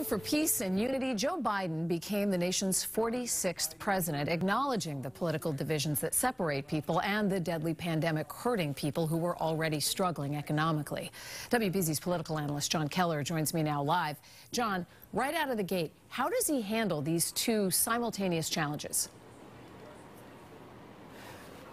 Calling for peace and unity, Joe Biden became the nation's 46th president, acknowledging the political divisions that separate people and the deadly pandemic hurting people who were already struggling economically. WBZ's political analyst Jon Keller joins me now live. Jon, right out of the gate, how does he handle these two simultaneous challenges?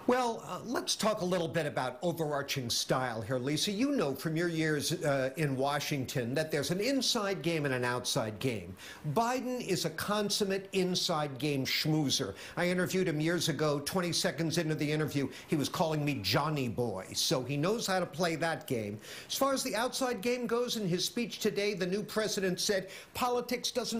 Well, uh, let's talk a little bit about overarching style here, Lisa. You know from your years uh, in Washington that there's an inside game and an outside game. Biden is a consummate inside game schmoozer. I interviewed him years ago. 20 seconds into the interview, he was calling me Johnny Boy. So he knows how to play that game. As far as the outside game goes, in his speech today, the new president said politics doesn't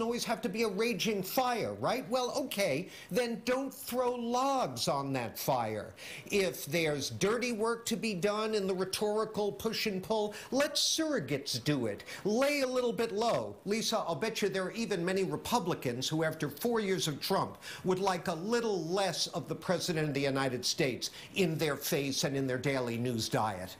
always have to be a raging fire, right? Well, okay, then don't throw logs on that fire. If there's dirty work to be done in the rhetorical push and pull, let surrogates do it. Lay a little bit low. Lisa, I'll bet you there are even many Republicans who, after four years of Trump, would like a little less of the President of the United States in their face and in their daily news diet.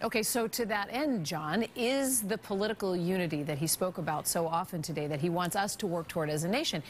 Okay, so to that end, Jon, is the political unity that he spoke about so often today that he wants us to work toward as a nation,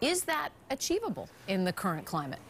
is that achievable in the current climate?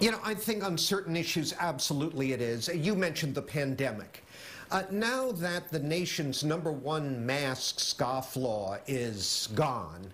You know, I think on certain issues, absolutely it is. You mentioned the pandemic. Uh, now that the nation's number one mask scofflaw is gone,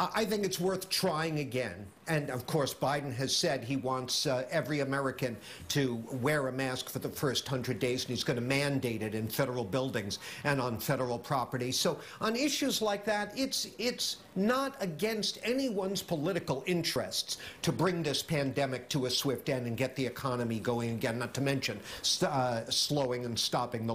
I think it's worth trying again. And of course, Biden has said he wants uh, every American to wear a mask for the first 100 days, and he's going to mandate it in federal buildings and on federal property. So on issues like that, it's, it's not against anyone's political interests to bring this pandemic to a swift end and get the economy going again, not to mention uh, slowing and stopping the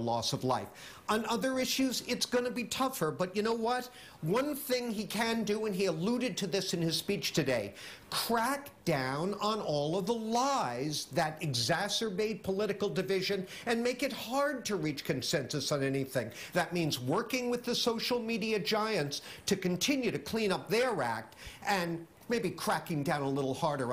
loss of life. On other issues, it's going to be tougher, but you know what? One thing he can do, and he alluded to this in his speech today, crack down on all of the lies that exacerbate political division and make it hard to reach consensus on anything. That means working with the social media giants to continue to clean up their act and maybe cracking down a little harder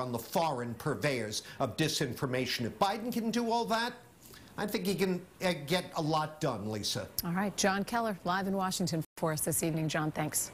on the foreign purveyors of disinformation. If Biden can do all that, I think he can uh, get a lot done, Lisa. All right, Jon Keller, live in Washington for us this evening. Jon, thanks.